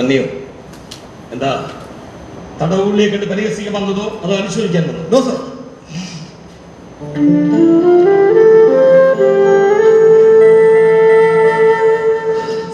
സന്നിയോ എന്താ? തടവുള്ളിയെ പരിഹസിക്കാൻ വന്നതോ? അതോ അനുശോചിക്കാൻ വന്നതോ? നോ സർ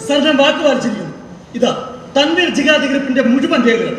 സാർ ഞാൻ വാക്ക് വായിച്ചിരിക്കുന്നു. ഇതാ തൻവീർ ജിഗാദി ഗ്രൂപ്പിന്റെ മുഴുവൻ രേഖകൾ.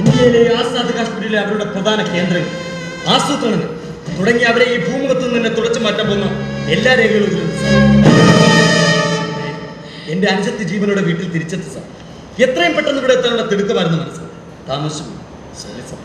ഇന്ത്യയിലെ ആസാദ് കാശ്മീരിലെ അവരുടെ പ്രധാന കേന്ദ്രങ്ങൾ ആസൂത്രണങ്ങൾ. തുടങ്ങി അവരെ ഈ ഭൂമുഖത്ത് നിന്ന് തുടച്ചു മാറ്റാൻ പോകുന്ന. എല്ലാ രേഖകളും എന്റെ അനുജത്തി ജീവനോടെ വീട്ടിൽ തിരിച്ചെത്തി സാർ. എത്രയും പെട്ടെന്ന് ഇവിടെ എത്താനുള്ള തിടുക്കമായിരുന്നു മനസ്സിൽ താമസം സോറി സാർ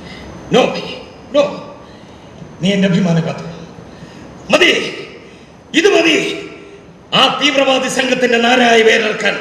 നോ നോ നീ എന്റെ അഭിമാനം കാത്തു. മതി. ഇത് മതി. ആ തീവ്രവാദി സംഘത്തിന്റെ നാരായ വേരർക്കാൻ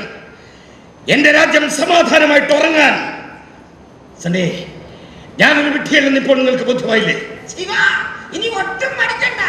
എന്റെ രാജ്യം സമാധാനമായിട്ട് ഉറങ്ങാൻ. സണ്ടേ ഞാനൊരു വിട്ടിയല്ലെന്ന് ഇപ്പോൾ നിങ്ങൾക്ക് ബോധ്യമായില്ലേ ശിവ! ഇനി ഒട്ടും മടിക്കണ്ട.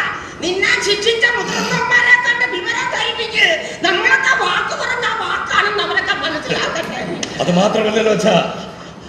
നിന്നെ ശിക്ഷിച്ച മുതിർന്നവന്മാരെ കണ്ട് വിവരം ധരിപ്പിക്ക്. നമ്മളൊക്കെ വാക്ക് പറഞ്ഞ വാക്കാണെന്ന് അവരൊക്കെ മനസ്സിലാക്കട്ടെ. അത് മാത്രമല്ലല്ലോ അച്ഛാ.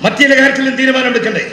മറ്റേ കാര്യത്തിലും തീരുമാനമെടുക്കണ്ടേ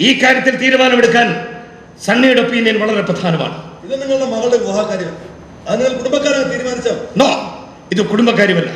ഈ കാര്യത്തിൽ തീരുമാനമെടുക്കാൻ സണ്ണിയുടെ ഒപ്പീനിയൻ വളരെ പ്രധാനമാണ്. ഇത് നിങ്ങളുടെ മകളുടെ വിവാഹകാര്യം അത് നിങ്ങൾ കുടുംബക്കാരെ തീരുമാനിച്ചോ നോ ഇത് കുടുംബകാര്യമല്ല.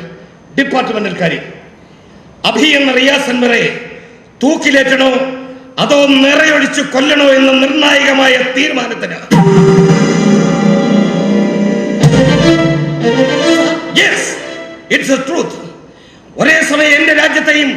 ഡിപ്പാർട്ട്മെന്റൽ കാര്യം. അഭി എന്ന റിയാസ് അൻവറെ തൂക്കിലേറ്റണോ? അതോ നിറയൊഴിച്ച് കൊല്ലണോ എന്ന നിർണായകമായ തീരുമാനത്തിന്? ഇറ്റ്സ് ട്രൂത്ത് ഒരേ സമയം എന്റെ രാജ്യത്തെയും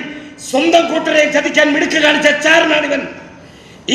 സ്വന്തം കൂട്ടരെ ചതിക്കാൻ മിടുക്ക് കാണിച്ച ചാരനാണിവൻ.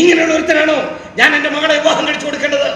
ഇങ്ങനെയുള്ള ഒരുത്തനാണോ ഞാൻ എന്റെ മകളെ വിവാഹം കഴിച്ചു കൊടുക്കേണ്ടത്?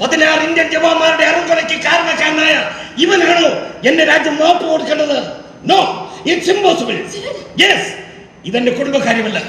പതിനാറ് ഇന്ത്യൻ ജവാന്മാരുടെ അറുകൊലയ്ക്ക് കാരണക്കാരനായ ഇവനാണോ എന്റെ രാജ്യം മാപ്പ് കൊടുക്കേണ്ടത്? നോ ഇറ്റ്സ് ഇമ്പോസിബിൾ യെസ് ഇതെന്റെ കുടുംബകാര്യമല്ല.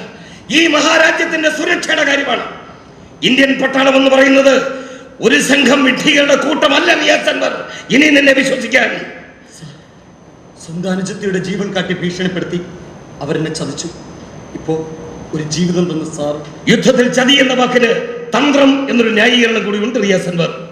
ഈ മഹാരാജ്യത്തിന്റെ സുരക്ഷയുടെ കാര്യമാണ്. ഇന്ത്യൻ പട്ടാളം എന്ന് പറയുന്നത് ഒരു സംഘം വിഡ്ഢികളുടെ കൂട്ടമല്ല റിയാസ് ഇനി നിന്നെ വിശ്വസിക്കാൻ. സ്വന്തം അനുജത്തിയുടെ ജീവൻ കാട്ടി ഭീഷണിപ്പെടുത്തി അവരെന്നെ ചതിച്ചു. ഇപ്പോ ഒരു ജീവിതം തന്ന സാർ. യുദ്ധത്തിൽ ചതി എന്ന വാക്കിന് തന്ത്രം എന്നൊരു ന്യായീകരണം കൂടി ഉണ്ട് റിയാസൻവർ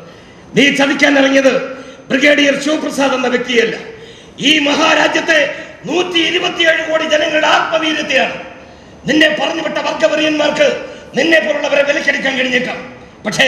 നീ ചതിക്കാൻ ഇറങ്ങിയത് ബ്രിഗേഡിയർ ശിവപ്രസാദ് എന്ന വ്യക്തിയല്ല. ഈ മഹാരാജ്യത്തെ നൂറ്റി ഇരുപത്തിയേഴ് കോടി ജനങ്ങളുടെ ആത്മവീര്യത്തെയാണ്. നിന്നെ പറഞ്ഞുവിട്ട വർഗവറിയന്മാർക്ക് നിന്നെ പോലുള്ളവരെ വിലക്കെടുക്കാൻ കഴിഞ്ഞേക്കാം. പക്ഷേ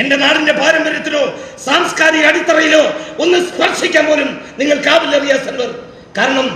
എന്റെ നാടിന്റെ പാരമ്പര്യത്തിലോ സാംസ്കാരിക അടിത്തറയിലോ ഒന്ന് സ്പർശിക്കാൻ പോലും നിങ്ങൾ റിയാസ് അൻവർ കാരണം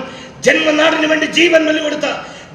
ജന്മനാടിന് വേണ്ടി ജീവൻ വെല്ലുകൊടുത്ത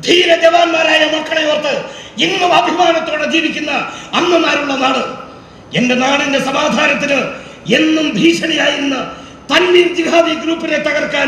ധീര ജവാന്മാരായ മക്കളെ ഓർത്ത് ഇന്നും അഭിമാനത്തോടെ ജീവിക്കുന്ന അമ്മമാരുള്ള നാട്. എന്റെ നാടിന്റെ സമാധാനത്തിന് എന്നും ഭീഷണിയായിരുന്ന തന്നീർ ജിഹാദി ഗ്രൂപ്പിനെ തകർക്കാൻ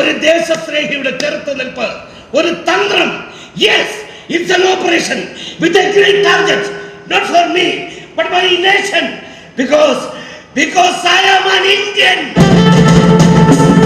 ഒരു ദേശസ്നേഹിയുടെ ചെറുത്ത് നിൽപ്പ് ഒരു തന്ത്രം Yes, it's an operation with a great target, not for me, but my nation, because because I am an Indian.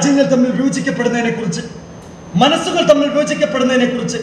രാജ്യങ്ങൾ തമ്മിൽ വിഭജിക്കപ്പെടുന്നതിനെ കുറിച്ച് മനസ്സുകൾ തമ്മിൽ വിഭജിക്കപ്പെടുന്നതിനെ കുറിച്ച്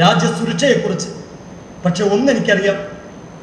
രാജ്യസുരക്ഷയെ കുറിച്ച് പക്ഷെ ഒന്നെനിക്കറിയാം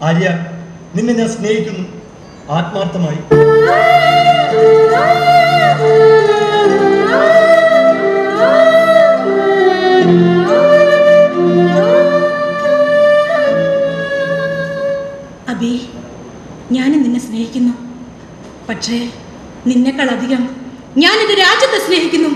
ആര്യ നിന്നെ ഞാൻ സ്നേഹിക്കുന്നു. ആത്മാർത്ഥമായി. അബി ഞാനും നിന്നെ സ്നേഹിക്കുന്നു. പക്ഷേ നിന്നെക്കാൾ അധികം ഞാൻ എന്റെ രാജ്യത്തെ സ്നേഹിക്കുന്നു.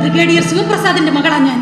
ബ്രിഗേഡിയർ ശിവപ്രസാദിന്റെ മകളാണ് ഞാൻ.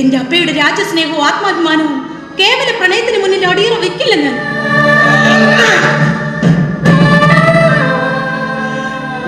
എന്റെ അപ്പയുടെ രാജ്യസ്നേഹവും ആത്മാഭിമാനവും കേവല പ്രണയത്തിന് മുന്നിൽ അടിയറ വെക്കില്ല ഞാൻ.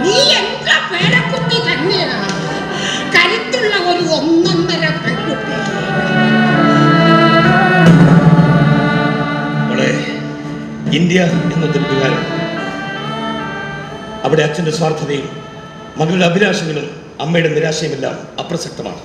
നീ എന്റെ പേരക്കുട്ടി തന്നെയാ കരുത്തുള്ള ഒരു ഒന്നൊന്നര പെൺകുട്ടി. മോളെ ഇന്ത്യ എന്നതൊരു വികാരം അവിടെ അച്ഛന്റെ സ്വാർത്ഥതയും മകളുടെ അഭിലാഷങ്ങളും അമ്മയുടെ നിരാശയുമെല്ലാം അപ്രസക്തമാണ്.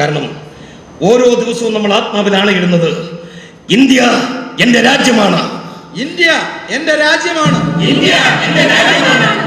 കാരണം ഓരോ ദിവസവും നമ്മൾ ആത്മാവിൽ ആളയിടുന്നത് ഇന്ത്യ എന്റെ രാജ്യമാണ്. ഇന്ത്യ എന്റെ രാജ്യമാണ്. ഇന്ത്യ എന്റെ രാജ്യമാണ്.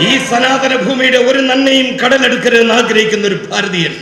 ഈ സനാതന ഭൂമിയുടെ ഒരു നന്മയും കടലെടുക്കരുതെന്ന് ആഗ്രഹിക്കുന്ന ഒരു ഭാരതീയൻ.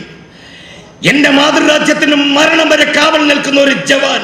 എന്റെ മാതൃരാജ്യത്തിന് മരണം വരെ കാവൽ നിൽക്കുന്ന ഒരു ജവാൻ.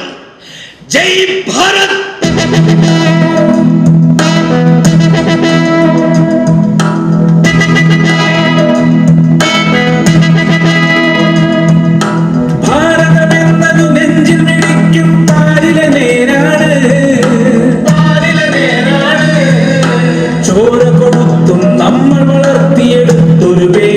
ജയ് ഭാരത്!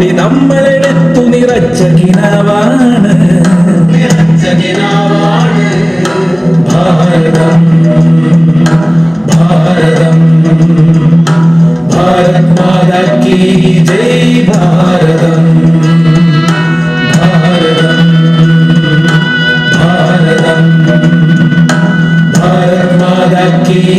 മൂവർണക്കൊടി നമ്മളെടുത്തു നിറച്ച കിനാവാണ്.